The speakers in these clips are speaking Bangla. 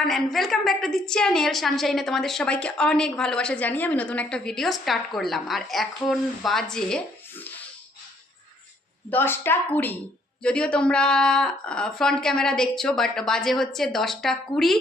Everyone welcome back to the channel সানশাইনে তোমাদের সবাইকে অনেক ভালোবাসা জানিয়ে আমি নতুন একটা ভিডিও স্টার্ট করলাম। আর এখন বাজে দশটা কুড়ি। যদিও তোমরা ফ্রন্ট ক্যামেরা দেখছ বাট বাজে হচ্ছে দশটা কুড়ি।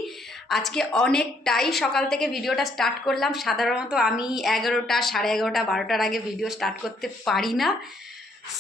আজকে অনেকটাই সকাল থেকে ভিডিওটা স্টার্ট করলাম। সাধারণত আমি এগারোটা, সাড়ে এগারোটা, বারোটার আগে ভিডিও স্টার্ট করতে পারি না।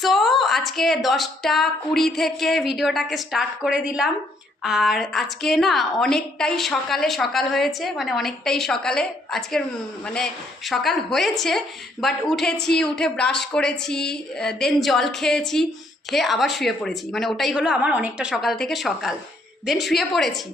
সো আজকে দশটা কুড়ি থেকে ভিডিওটাকে স্টার্ট করে দিলাম। আর আজকে না অনেকটাই সকালে সকাল হয়েছে মানে অনেকটাই সকালে আজকের মানে সকাল হয়েছে বাট উঠেছি, উঠে ব্রাশ করেছি দেন জল খেয়েছি, খেয়ে আবার শুয়ে পড়েছি মানে ওটাই হলো আমার অনেকটা সকাল থেকে সকাল দেন শুয়ে পড়েছি।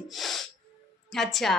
আচ্ছা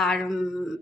আর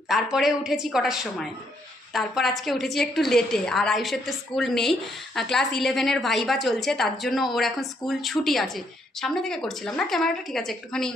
তারপরে উঠেছি কটার সময়? তারপর আজকে উঠেছি একটু লেটে আর আয়ুষের তো স্কুল নেই। ক্লাস ইলেভেনের ভাইবা চলছে, তার জন্য ওর এখন স্কুল ছুটি আছে। সামনে থেকে করছিলাম না ক্যামেরাটা ঠিক আছে একটুখানি,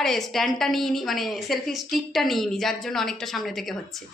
আরে স্ট্যান্ডটা নিয়ে নি মানে সেলফি স্টিকটা নিয়ে নি, যার জন্য অনেকটা সামনে থেকে হচ্ছে।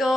তো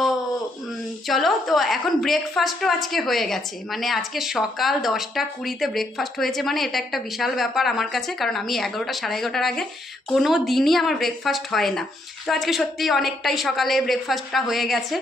চলো, তো এখন ব্রেকফাস্টও আজকে হয়ে গেছে। মানে আজকে সকাল দশটা কুড়িতে ব্রেকফাস্ট হয়েছে মানে এটা একটা বিশাল ব্যাপার আমার কাছে, কারণ আমি এগারোটা সাড়ে এগারোটার আগে কোনো দিনই আমার ব্রেকফাস্ট হয় না। তো আজকে সত্যি অনেকটাই সকালে ব্রেকফাস্টটা হয়ে গেছে।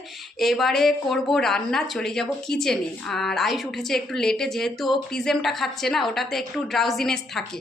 এবারে করব রান্না, চলে যাব কিচেনে আর আয়ুষ উঠেছে একটু লেটে যেহেতু ও প্রিজেমটা খাচ্ছে না, ওটাতে একটু ড্রাউজিনেস থাকে।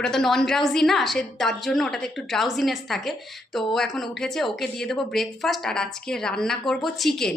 ওটা তো নন ড্রাউজি না, সে তার জন্য ওটাতে একটু ড্রাউজিনেস থাকে। তো এখন উঠেছে, ওকে দিয়ে দেবো ব্রেকফাস্ট আর আজকে রান্না করব চিকেন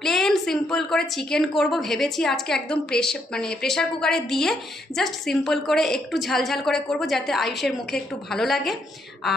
প্লেন সিম্পল করে চিকেন করব, ভেবেছি আজকে একদম প্রেশার মানে প্রেশার কুকারে দিয়ে জাস্ট সিম্পল করে একটু ঝালঝাল করে করব যাতে আয়ুষের মুখে একটু ভালো লাগে।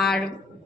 আর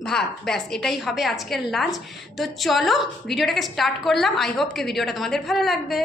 ভাত, ব্যাস, এটাই হবে আজকের লাঞ্চ তো চলো, ভিডিওটাকে স্টার্ট করলাম। আই হোপ কে ভিডিওটা তোমাদের ভালো লাগবে।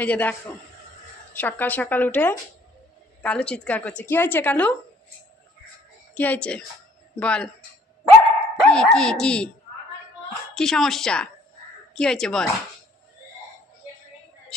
এই যে দেখো, সকাল সকাল উঠে কালু চিৎকার করছে। কি হয়েছে কালু? কি হয়েছে? বল। কি কি কি? কি সমস্যা? কি হয়েছে বল?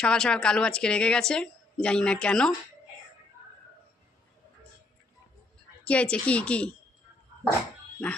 সকাল সকাল কালু আজকে রেগে গেছে, জানি না কেন। কি হয়েছে? কি কি? না।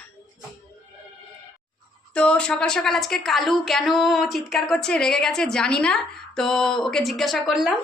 তো সকাল সকাল আজকে কালু কেন চিৎকার করছে, রেগে গেছে জানি না। তো ওকে জিজ্ঞাসা করলাম।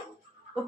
ও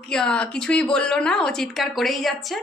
কিছুই বলল না, ও চিৎকার করেই যাচ্ছে।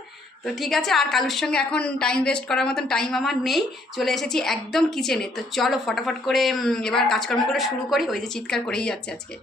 তো ঠিক আছে, আর কালুর সঙ্গে এখন টাইম ওয়েস্ট করার মতন টাইম আমার নেই। চলে এসেছি একদম কিচেনে তো চলো ফটাফট করে এবার কাজকর্ম করে শুরু করি। ওই যে চিৎকার করেই যাচ্ছে আজকে।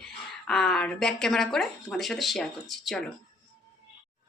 আর ব্যাক ক্যামেরা করে তোমাদের সাথে শেয়ার করছি। চলো।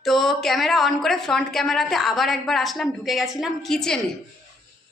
তো ক্যামেরা অন করে ফ্রন্ট ক্যামেরাতে আবার একবার আসলাম, ঢুকে গেছিলাম কিচেনে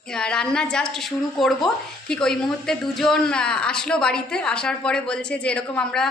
রান্না জাস্ট শুরু করব। ঠিক ওই মুহূর্তে দুজন আসলো বাড়িতে। আসার পরে বলছে যে, এরকম আমরা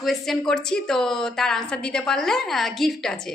কোয়েশ্চেন করছি। তো তার আনসার দিতে পারলে গিফট আছে।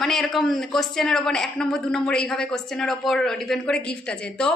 মানে এরকম কোশ্চেনের ওপর, এক নম্বর, দু নম্বর, এইভাবে কোশ্চেনের ওপর ডিপেন্ড করে গিফট আছে। তো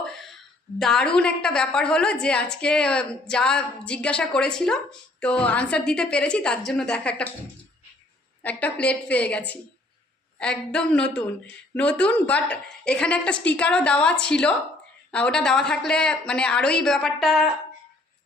দারুণ একটা ব্যাপার হলো যে, আজকে যা জিজ্ঞাসা করেছিল, তো আনসার দিতে পেরেছি। তার জন্য দেখা একটা একটা প্লেট পেয়ে গেছি। একদম নতুন নতুন বাট এখানে একটা স্টিকারও দেওয়া ছিল। ওটা দেওয়া থাকলে মানে আরোই ব্যাপারটা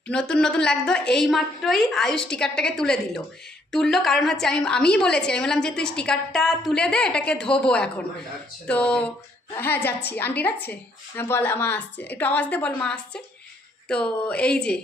নতুন নতুন লাগতো। এই মাত্রই আয়ুষ স্টিকারটাকে তুলে দিল। তুললো কারণ হচ্ছে আমি আমিই বলেছি আমি বললাম যে তুই স্টিকারটা তুলে দে এটাকে ধোবো এখন। তো হ্যাঁ যাচ্ছি। আন্টি যাচ্ছে হ্যাঁ বল মা আসছে। একটু আওয়াজ দে বল মা আসছে। তো এই যে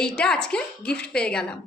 এইটা আজকে গিফট পেয়ে গেলাম।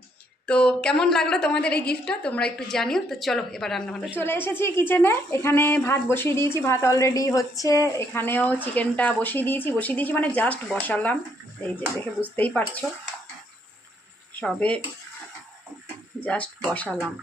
তো কেমন লাগল তোমাদের এই গিফটটা তোমরা একটু জানিও। তো চলো এবার রান্না বান্না চলে এসেছি কিচেনে এখানে ভাত বসিয়ে দিয়েছি ভাত অলরেডি হচ্ছে। এখানেও চিকেনটা বসিয়ে দিয়েছি। বসিয়ে দিয়েছি মানে জাস্ট বসালাম। এই যে দেখে বুঝতেই পারছ। সবে জাস্ট বসালাম।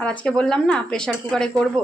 আর আজকে বললাম না প্রেশার কুকারে করব।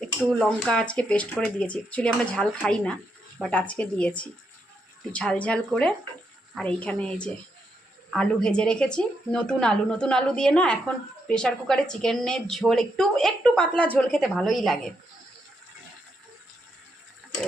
একটু লঙ্কা আজকে পেস্ট করে দিয়েছি। অ্যাকচুয়ালি আমরা ঝাল খাই না বাট আজকে দিয়েছি। একটু ঝাল ঝাল করে আর এইখানে এই যে আলু ভেজে রেখেছি। নতুন আলু নতুন আলু দিয়ে না এখন প্রেশার কুকারে চিকেনের ঝোল একটু একটু পাতলা ঝোল খেতে ভালোই লাগে।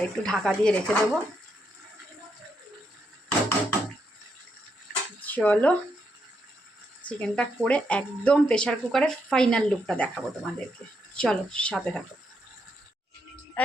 একটু ঢাকা দিয়ে রেখে দেবো। চলো চিকেনটা করে একদম প্রেশার কুকারের ফাইনাল লুকটা দেখাবো তোমাদেরকে। চলো, সাথে থাকো।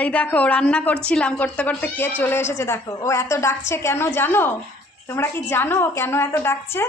এই দেখো, রান্না করছিলাম, করতে করতে কে চলে এসেছে দেখো। ও এত ডাকছে কেন জানো? তোমরা কি জানো কেন এত ডাকছে?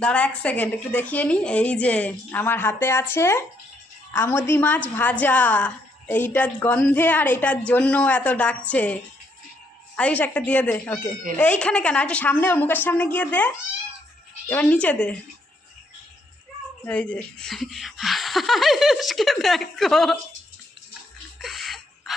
দাঁড়া এক সেকেন্ড একটু দেখিয়ে নি। এই যে আমার হাতে আছে আমদি মাছ ভাজা। এইটার গন্ধে আর এইটার জন্য এত ডাকছে। আয়ুষ একটা দিয়ে দে ওকে। এইখানে কেন? একটু সামনে ওর মুখের সামনে গিয়ে দে। এবার নিচে দে। এই যে। আয়ুষকে দেখো।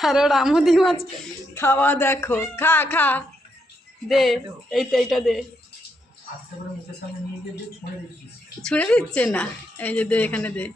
আর ওর আমদি মাছ খাওয়া দেখো। খা খা। দে, এইটা এইটা দে। ছুঁড়ে দিচ্ছে না। এই যে দে, এখানে দে।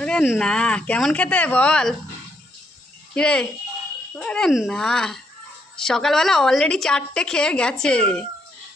আরে না, কেমন খেতে বল? কিরে? আরে না। সকালবেলা অলরেডি চারটে খেয়ে গেছে।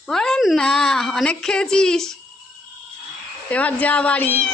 আরে না, অনেক খেয়েছিস। এবার যা বাড়ি।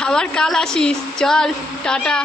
আবার কাল আসিস। চল, টাটা।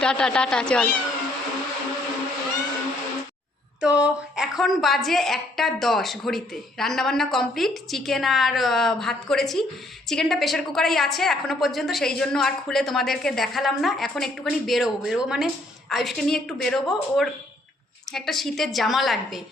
টাটা টাটা, চল। তো এখন বাজে একটা দশ ঘড়িতে। রান্নাবান্না কমপ্লিট, চিকেন আর ভাত করেছি। চিকেনটা প্রেশার কুকারেই আছে এখনও পর্যন্ত, সেই জন্য আর খুলে তোমাদেরকে দেখালাম না। এখন একটুখানি বেরোবো। বেরোবো মানে আয়ুষকে নিয়ে একটু বেরোবো। ওর একটা শীতের জামা লাগবে।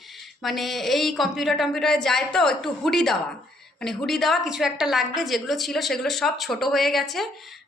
মানে এই কম্পিউটার টম্পিউটারে যায় তো, একটু হুডি দেওয়া। মানে হুডি দেওয়া কিছু একটা লাগবে, যেগুলো ছিল সেগুলো সব ছোট হয়ে গেছে।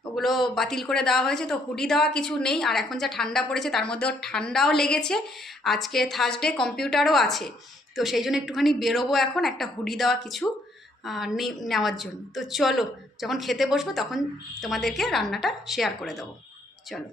ওগুলো বাতিল করে দেওয়া হয়েছে, তো হুডি দেওয়া কিছু নেই। আর এখন যা ঠান্ডা পড়েছে, তার মধ্যে ওর ঠান্ডাও লেগেছে। আজকে থার্সডে কম্পিউটারও আছে। তো সেই জন্য একটুখানি বেরোবো এখন একটা হুডি দেওয়া কিছু নেওয়ার জন্য। তো চলো, যখন খেতে বসবো তখন তোমাদেরকে রান্নাটা শেয়ার করে দেবো। চলো।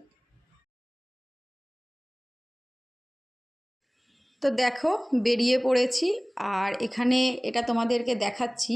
তো দেখো, বেরিয়ে পড়েছি আর এখানে এটা তোমাদেরকে দেখাচ্ছি।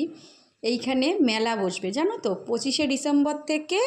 এইখানে মেলা বসবে, জানো তো? পঁচিশে ডিসেম্বর থেকে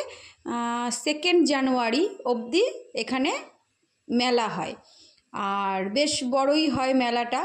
সেকেন্ড জানুয়ারি অবধি এখানে মেলা হয়। আর বেশ বড়ই হয় মেলাটা।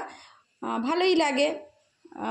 ভালোই লাগে।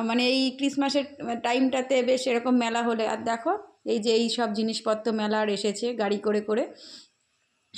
মানে এই ক্রিসমাসের টাইমটাতে বেশ এরকম মেলা হলে, আর দেখো, এই যে এই সব জিনিসপত্র মেলার এসেছে গাড়ি করে করে।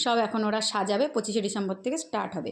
সব এখন ওরা সাজাবে পঁচিশে ডিসেম্বর থেকে স্টার্ট হবে।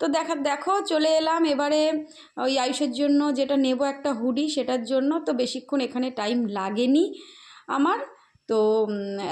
তো দেখা দেখো চলে এলাম এবারে ওই আয়ুষের জন্য যেটা নেব একটা হুডি সেটার জন্য। তো বেশিক্ষণ এখানে টাইম লাগেনি আমার। তো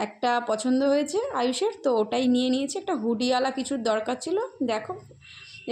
একটা পছন্দ হয়েছে আয়ুষের তো ওটাই নিয়ে নিয়েছি। একটা হুডিওয়ালা কিছুর দরকার ছিল। দেখো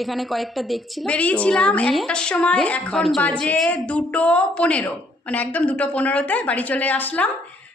এখানে কয়েকটা দেখছিলাম বেরিয়েছিলাম একটার সময় এখন বাজে দুটো পনেরো। মানে একদম দুটো পনেরোতে বাড়ি চলে আসলাম।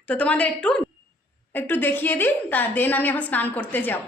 তো তোমাদের একটু একটু দেখিয়ে দিই, তা দেন আমি এখন স্নান করতে যাব।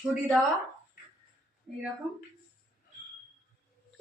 ছুটি দেওয়া, এইরকম।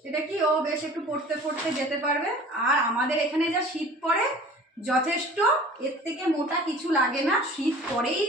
এটা কি? ও বেশ একটু পড়তে পড়তে যেতে পারবে। আর আমাদের এখানে যা শীত পড়ে যথেষ্ট। এর থেকে মোটা কিছু লাগে না। শীত পরেই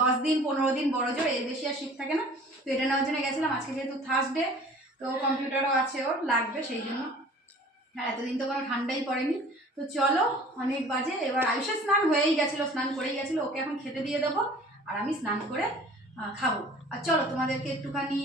দশ দিন, পনেরো দিন বড় জোর এর বেশি আর শীত থাকে না। তো এটা নেওয়ার জন্য গেছিলাম। আজকে যেহেতু থার্সডে তো কম্পিউটারও আছে ওর, লাগবে সেই জন্য। হ্যাঁ এতদিন তো কোনো ঠান্ডাই পড়েনি। তো চলো, অনেক বাজে। এবার আয়ুষের স্নান হয়েই গেছিল, স্নান করেই গেছিল। ওকে এখন খেতে দিয়ে দেবো। আর আমি স্নান করে খাব। আর চলো, তোমাদেরকে একটুখানি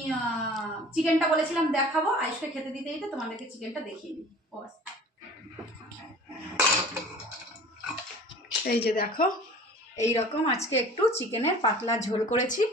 চিকেনটা বলেছিলাম দেখাবো। আয়ুষকে খেতে দিতে দিতে তোমাদেরকে চিকেনটা দেখিয়ে দিই। ও এই যে দেখো এই রকম আজকে একটু চিকেনের পাতলা ঝোল করেছি।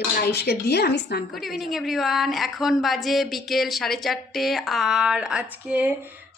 এবার আয়ুষকে দিয়ে আমি স্নান গুড ইভিনিং এভরিওয়ান এখন বাজে বিকেল সাড়ে চারটে আর আজকে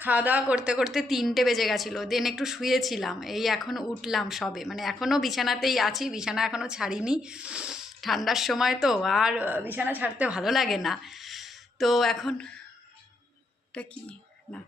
খাওয়া দাওয়া করতে করতে তিনটে বেজে গেছিল। দেন একটু শুয়েছিলাম এই এখন উঠলাম সবে। মানে এখনও বিছানাতেই আছি বিছানা এখনও ছাড়িনি। ঠান্ডার সময় তো আর বিছানা ছাড়তে ভালো লাগে না। তো এখন এটা কি? না।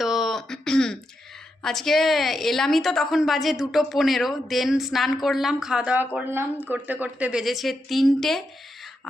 তো আজকে এলামই তো তখন বাজে দুটো পনেরো। দেন স্নান করলাম খাওয়া দাওয়া করলাম, করতে করতে বেজেছে তিনটে।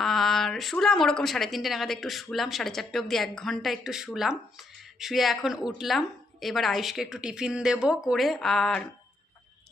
আর শুলাম ওরকম সাড়ে তিনটে নাগাদ একটু শুলাম, সাড়ে চারটে অবধি এক ঘণ্টা একটু শুলাম। শুয়ে এখন উঠলাম, এবার আয়ুষকে একটু টিফিন দেব করে, আর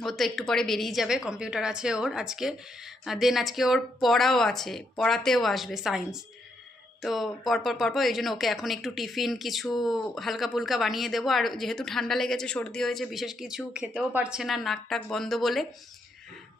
ও তো একটু পরে বেরিয়ে যাবে, কম্পিউটার আছে ওর আজকে। দেন আজকে ওর পড়াও আছে, পড়াতেও আসবে সায়েন্স তো পরপর পরপর এই জন্য ওকে এখন একটু টিফিন কিছু হালকা পুলকা বানিয়ে দেবো। আর যেহেতু ঠান্ডা লেগেছে, সর্দি হয়েছে, বিশেষ কিছু খেতেও পারছে না, নাক টাক বন্ধ বলে।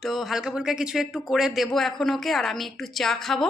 তো হালকা পুলকা কিছু একটু করে দেব এখন ওকে, আর আমি একটু চা খাব।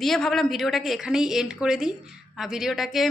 দিয়ে ভাবলাম ভিডিওটাকে এখানেই এন্ড করে দিই। আর ভিডিওটাকে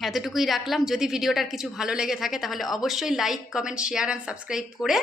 এতটুকুই রাখলাম। যদি ভিডিওটার কিছু ভালো লেগে থাকে, তাহলে অবশ্যই like comment share and subscribe করে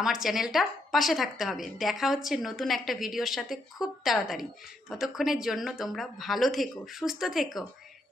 আমার চ্যানেলটার পাশে থাকতে হবে। দেখা হচ্ছে নতুন একটা ভিডিওর সাথে খুব তাড়াতাড়ি। ততক্ষণের জন্য তোমরা ভালো থেকো, সুস্থ থেকো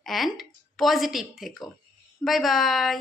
অ্যান্ড পজিটিভ থেকো। Bye bye